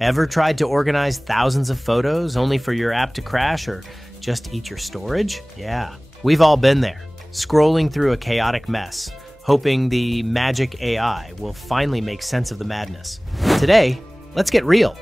Ever tried to organize thousands of photos only for your app to crash or just eat your storage? Yeah, we've all been there, scrolling through a chaotic mess, hoping the magic AI will finally make sense of the madness. Today, let's get real.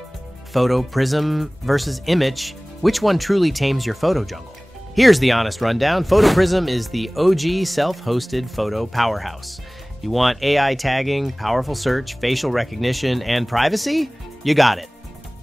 PhotoPrism versus Immich, which one truly tames your photo jungle? Here's the honest rundown. PhotoPrism is the OG self-hosted photo powerhouse. You want AI tagging, powerful search, facial recognition, and privacy? You got it.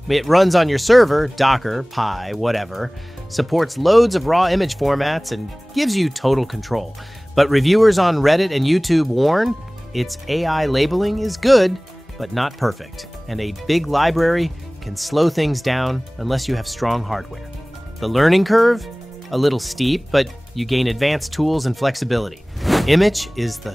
It runs on your server, Docker, Pi, whatever, supports loads of raw image formats, and gives you total control. But reviewers on Reddit and YouTube warn its AI labeling is good, but not perfect, and a big library can slow things down unless you have strong hardware. The learning curve? A little steep, but you gain advanced tools and flexibility. Immich is the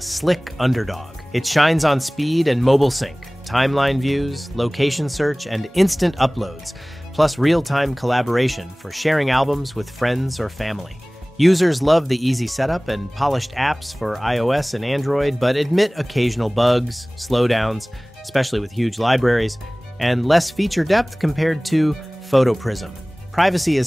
slick underdog. It shines on speed and mobile sync, timeline views, location search, and instant uploads, plus real time collaboration for sharing albums with friends or family. Users love the easy setup and polished apps for iOS and Android, but admit occasional bugs, slowdowns, especially with huge libraries, and less feature depth compared to PhotoPrism. Privacy is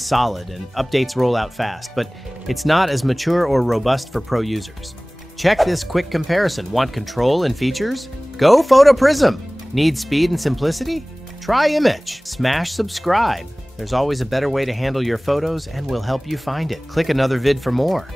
solid and updates roll out fast, but it's not as mature or robust for pro users. Check this quick comparison. Want control and features? Go PhotoPrism. Need speed and simplicity? Try Immich. Smash subscribe. There's always a better way to handle your photos and we'll help you find it. Click another vid for more.